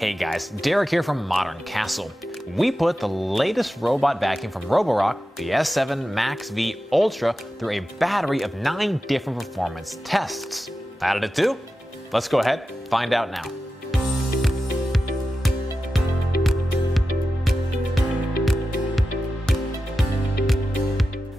Hey guys, Derek here from Modern Castle. We put the latest robot vacuum from Roborock, the S7 Max V Ultra, through a battery of nine different performance tests. How did it do? Let's go ahead, find out now.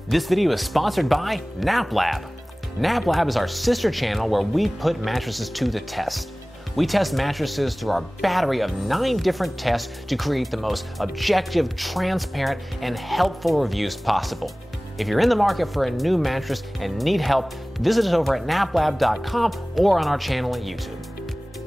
This video is sponsored by NapLab. NapLab is our sister channel where we put mattresses to the test. We test mattresses through our battery of nine different tests to create the most objective, transparent, and helpful reviews possible. If you're in the market for a new mattress and need help, visit us over at naplab.com or on our channel at YouTube.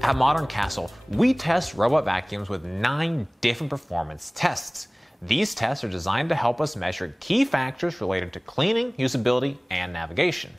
At Modern Castle, we test robot vacuums with nine different performance tests. These tests are designed to help us measure key factors related to cleaning, usability, and navigation.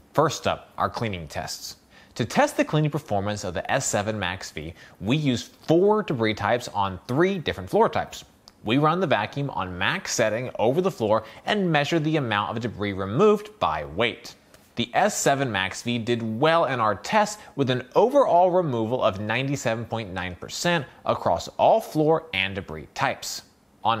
First up, our cleaning tests. To test the cleaning performance of the S7 Max V, we use four debris types on three different floor types. We run the vacuum on max setting over the floor and measure the amount of debris removed by weight. The S7 Max V did well in our test with an overall removal of 97.9% across all floor and debris types. On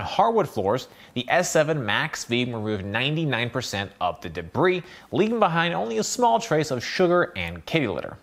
hardwood floors, the S7 Max V removed 99% of the debris, leaving behind only a small trace of sugar and kitty litter.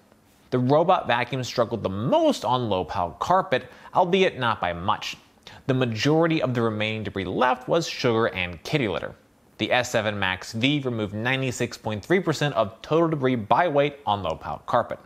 The robot vacuum struggled the most on low piled carpet, albeit not by much. The majority of the remaining debris left was sugar and kitty litter. The S7 Max V removed 96.3% of total debris by weight on low piled carpet.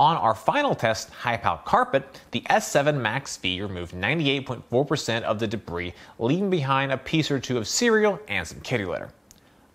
On our final test, piled carpet, the S7 Max V removed 98.4% of the debris, leaving behind a piece or two of cereal and some kitty litter.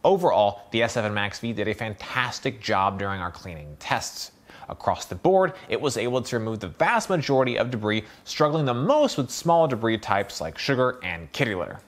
Overall, the S7 Max V did a fantastic job during our cleaning tests. Across the board, it was able to remove the vast majority of debris, struggling the most with small debris types like sugar and kitty litter.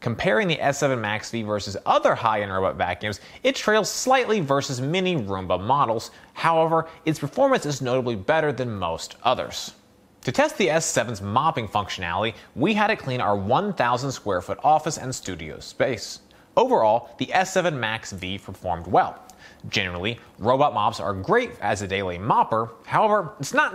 Comparing the S7 Max V versus other high-end robot vacuums, it trails slightly versus many Roomba models. However, its performance is notably better than most others. To test the S7's mopping functionality, we had it clean our 1,000 square foot office and studio space. Overall, the S7 Max V performed well. Generally, robot mops are great as a daily mopper, however, it's not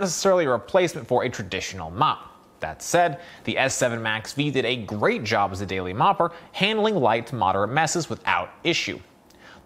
necessarily a replacement for a traditional mop. That said, the S7 Max V did a great job as a daily mopper, handling light to moderate messes without issue.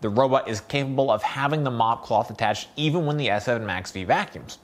The robot is capable of having the mop cloth attached even when the S7 Max V vacuums.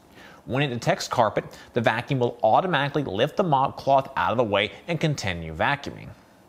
When it detects carpet, the vacuum will automatically lift the mop cloth out of the way and continue vacuuming.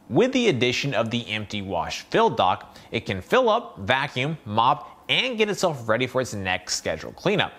With the addition of the empty wash fill dock, it can fill up, vacuum, mop, and get itself ready for its next scheduled cleanup.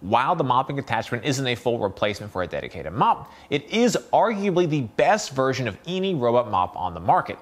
While the mopping attachment isn't a full replacement for a dedicated mop, it is arguably the best version of any robot mop on the market.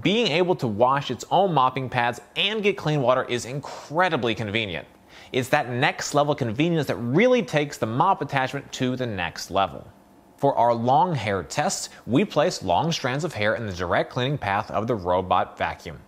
Being able to wash its own mopping pads and get clean water is incredibly convenient. It's that next level convenience that really takes the mop attachment to the next level. For our long hair tests, we place long strands of hair in the direct cleaning path of the robot vacuum.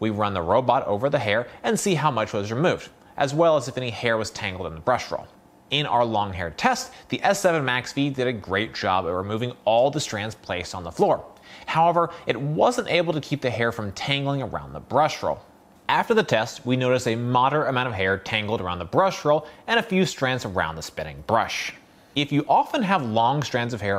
We run the robot over the hair and see how much was removed, as well as if any hair was tangled in the brush roll. In our long hair test, the S7 Max V did a great job at removing all the strands placed on the floor. However, it wasn't able to keep the hair from tangling around the brush roll. After the test, we noticed a moderate amount of hair tangled around the brush roll and a few strands around the spinning brush. If you often have long strands of hair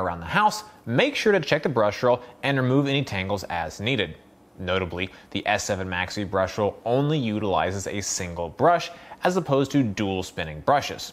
around the house, make sure to check the brush roll and remove any tangles as needed. Notably, the S7 Max V brush roll only utilizes a single brush as opposed to dual spinning brushes.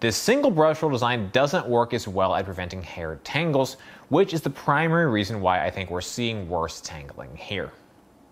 This single brush roll design doesn't work as well at preventing hair tangles, which is the primary reason why I think we're seeing worse tangling here.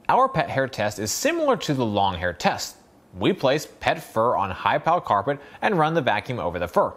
Our pet hair test is similar to the long hair test. We place pet fur on high piled carpet and run the vacuum over the fur.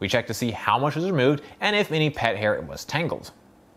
We check to see how much was removed and if any pet hair was tangled.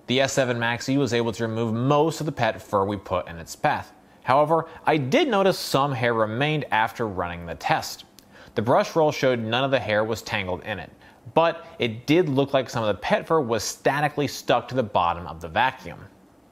The S7 Max V was able to remove most of the pet fur we put in its path. However, I did notice some hair remained after running the test. The brush roll showed none of the hair was tangled in it, but it did look like some of the pet fur was statically stuck to the bottom of the vacuum.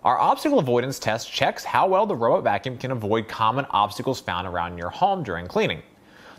Our obstacle avoidance test checks how well the robot vacuum can avoid common obstacles found around your home during cleaning.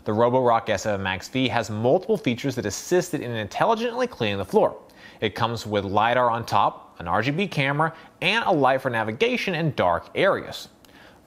The Roborock S7 Max V has multiple features that assist it in intelligently cleaning the floor. It comes with LiDAR on top, an RGB camera, and a light for navigation in dark areas.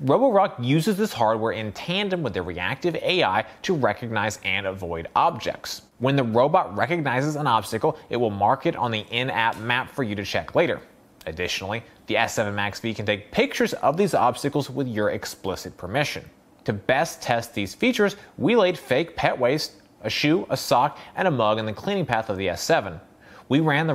Roborock uses this hardware in tandem with the reactive AI to recognize and avoid objects. When the robot recognizes an obstacle, it will mark it on the in app map for you to check later. Additionally, the S7 Max V can take pictures of these obstacles with your explicit permission. To best test these features, we laid fake pet waste, a shoe, a sock, and a mug in the cleaning path of the S7. We ran the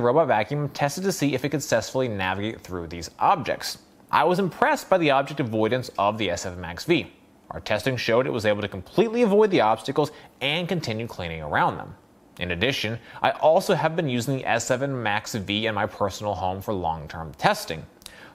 robot vacuum and tested to see if it could successfully navigate through these objects. I was impressed by the object avoidance of the S7 Max V. Our testing showed it was able to completely avoid the obstacles and continue cleaning around them. In addition, I also have been using the S7 Max V in my personal home for long term testing.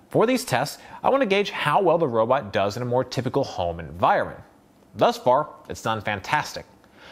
For these tests, I want to gauge how well the robot does in a more typical home environment. Thus far, it's done fantastic.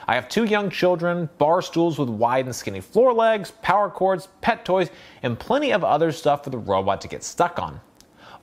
I have two young children, bar stools with wide and skinny floor legs, power cords, pet toys, and plenty of other stuff for the robot to get stuck on.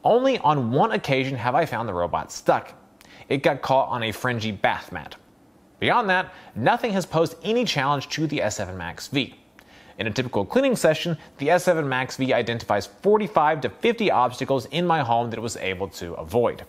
Only on one occasion have I found the robot stuck. It got caught on a fringy bath mat. Beyond that, nothing has posed any challenge to the S7 Max V. In a typical cleaning session, the S7 Max V identifies 45 to 50 obstacles in my home that it was able to avoid.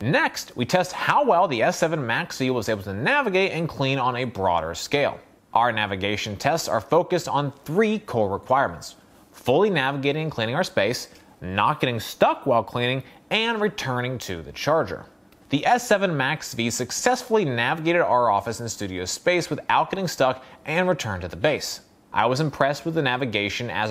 Next, we test how well the S7 Max V was able to navigate and clean on a broader scale. Our navigation tests are focused on three core requirements fully navigating and cleaning our space, not getting stuck while cleaning, and returning to the charger. The S7 Max V successfully navigated our office and studio space without getting stuck and returned to the base. I was impressed with the navigation as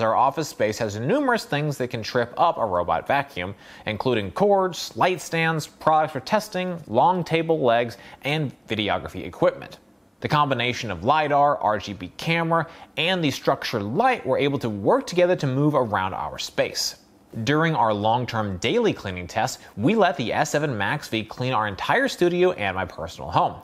our office space has numerous things that can trip up a robot vacuum, including cords, light stands, products for testing, long table legs, and videography equipment. The combination of LiDAR, RGB camera, and the structured light were able to work together to move around our space. During our long term daily cleaning tests, we let the S7 Max V clean our entire studio and my personal home.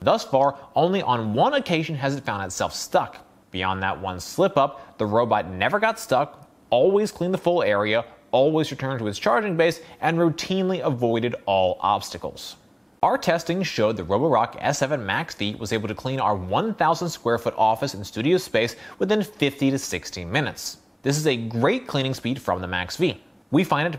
Thus far, only on one occasion has it found itself stuck. Beyond that one slip up, the robot never got stuck, always cleaned the full area, always returned to its charging base, and routinely avoided all obstacles. Our testing showed the Roborock S7 Max V was able to clean our 1,000 square foot office and studio space within 50 to 60 minutes. This is a great cleaning speed from the Max V. We find it to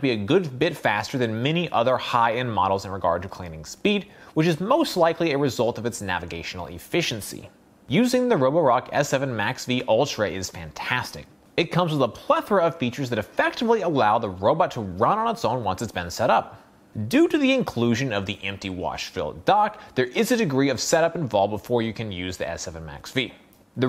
be a good bit faster than many other high end models in regard to cleaning speed, which is most likely a result of its navigational efficiency. Using the Roborock S7 Max V Ultra is fantastic. It comes with a plethora of features that effectively allow the robot to run on its own once it's been set up. Due to the inclusion of the empty wash filled dock, there is a degree of setup involved before you can use the S7 Max V. The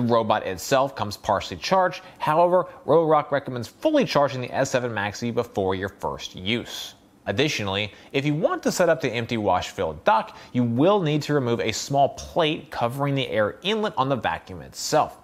robot itself comes partially charged, however, Roborock recommends fully charging the S7 Max V before your first use. Additionally, if you want to set up the empty wash filled dock, you will need to remove a small plate covering the air inlet on the vacuum itself.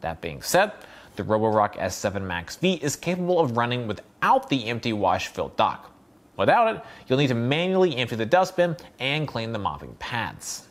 That being said, the Roborock S7 Max V is capable of running without the empty wash filled dock. Without it, you'll need to manually empty the dustbin and clean the mopping pads.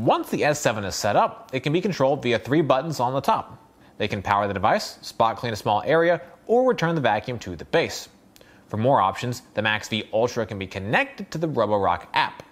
Once the S7 is set up, it can be controlled via three buttons on the top. They can power the device, spot clean a small area, or return the vacuum to the base. For more options, the Max V Ultra can be connected to the Roborock app.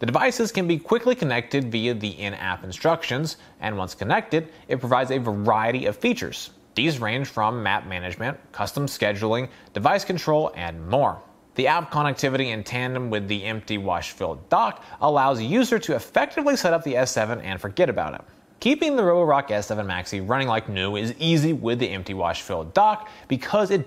The devices can be quickly connected via the in app instructions, and once connected, it provides a variety of features. These range from map management, custom scheduling, device control, and more. The app connectivity in tandem with the empty wash filled dock allows a user to effectively set up the S7 and forget about it. Keeping the Roborock S7 Max V running like new is easy with the empty wash filled dock because it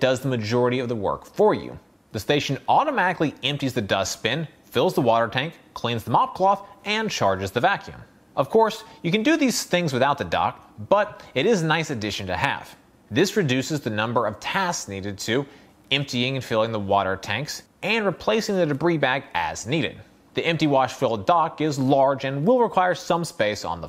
does the majority of the work for you. The station automatically empties the dust bin, fills the water tank, cleans the mop cloth, and charges the vacuum. Of course, you can do these things without the dock, but it is a nice addition to have. This reduces the number of tasks needed to emptying and filling the water tanks, and replacing the debris bag as needed. The empty wash filled dock is large and will require some space on the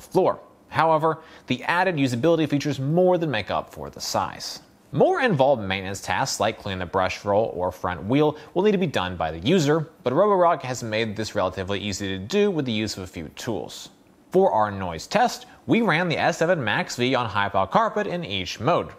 floor. However, the added usability features more than make up for the size. More involved maintenance tasks like cleaning the brush roll or front wheel will need to be done by the user, but Roborock has made this relatively easy to do with the use of a few tools. For our noise test, we ran the S7 Max V on high pile carpet in each mode.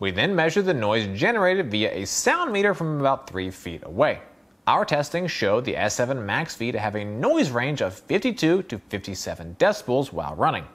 We then measured the noise generated via a sound meter from about 3 feet away. Our testing showed the S7 Max V to have a noise range of 52 to 57 decibels while running.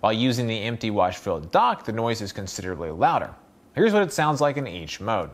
While using the empty wash filled dock, the noise is considerably louder. Here's what it sounds like in each mode.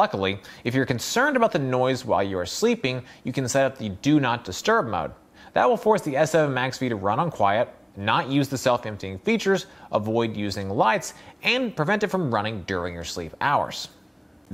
Luckily, if you're concerned about the noise while you are sleeping, you can set up the Do Not Disturb mode. That will force the S7 Max V to run on quiet, not use the self emptying features, avoid using lights, and prevent it from running during your sleep hours.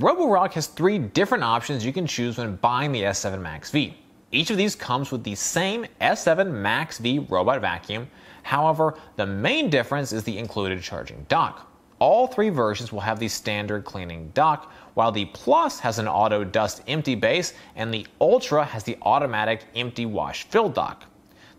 Roborock has three different options you can choose when buying the S7 Max V. Each of these comes with the same S7 Max V robot vacuum. However, the main difference is the included charging dock. All three versions will have the standard cleaning dock, while the Plus has an auto dust empty base and the Ultra has the automatic empty wash fill dock.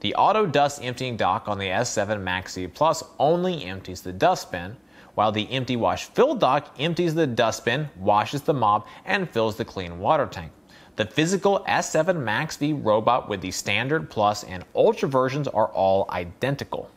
The auto dust emptying dock on the S7 Max Plus only empties the dustbin, while the empty wash fill dock empties the dustbin, washes the mop, and fills the clean water tank. The physical S7 Max V robot with the standard, plus, and ultra versions are all identical.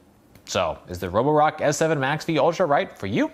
So, is the Roborock S7 Max V Ultra right for you?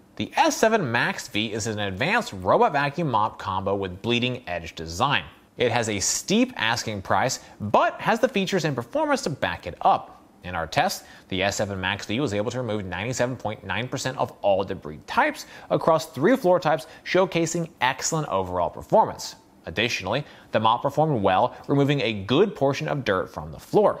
The S7 Max V is an advanced robot vacuum mop combo with bleeding edge design. It has a steep asking price, but has the features and performance to back it up. In our test, the S7 Max V was able to remove 97.9% of all debris types across three floor types, showcasing excellent overall performance. Additionally, the mop performed well, removing a good portion of dirt from the floor.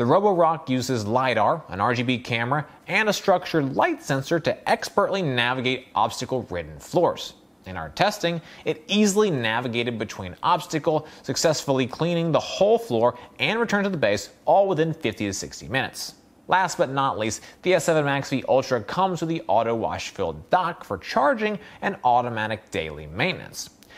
The Roborock uses LiDAR, an RGB camera, and a structured light sensor to expertly navigate obstacle ridden floors. In our testing, it easily navigated between obstacle, successfully cleaning the whole floor and returned to the base all within 50 to 60 minutes. Last but not least, the S7 Max V Ultra comes with the auto wash filled dock for charging and automatic daily maintenance.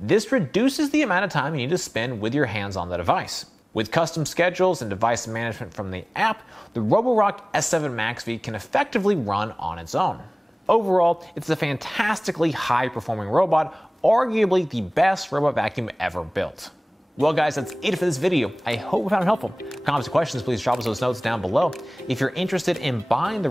This reduces the amount of time you need to spend with your hands on the device. With custom schedules and device management from the app, the Roborock S7 Max V can effectively run on its own. Overall, it's a fantastically high performing robot, arguably the best robot vacuum ever built. Well, guys, that's it for this video. I hope you found it helpful. Comments questions, please drop us those notes down below. If you're interested in buying the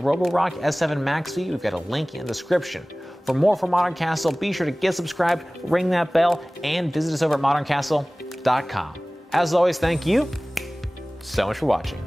Roborock S7 Max V, we've got a link in the description. For more from Modern Castle, be sure to get subscribed, ring that bell, and visit us over at moderncastle.com. As always, thank you so much for watching.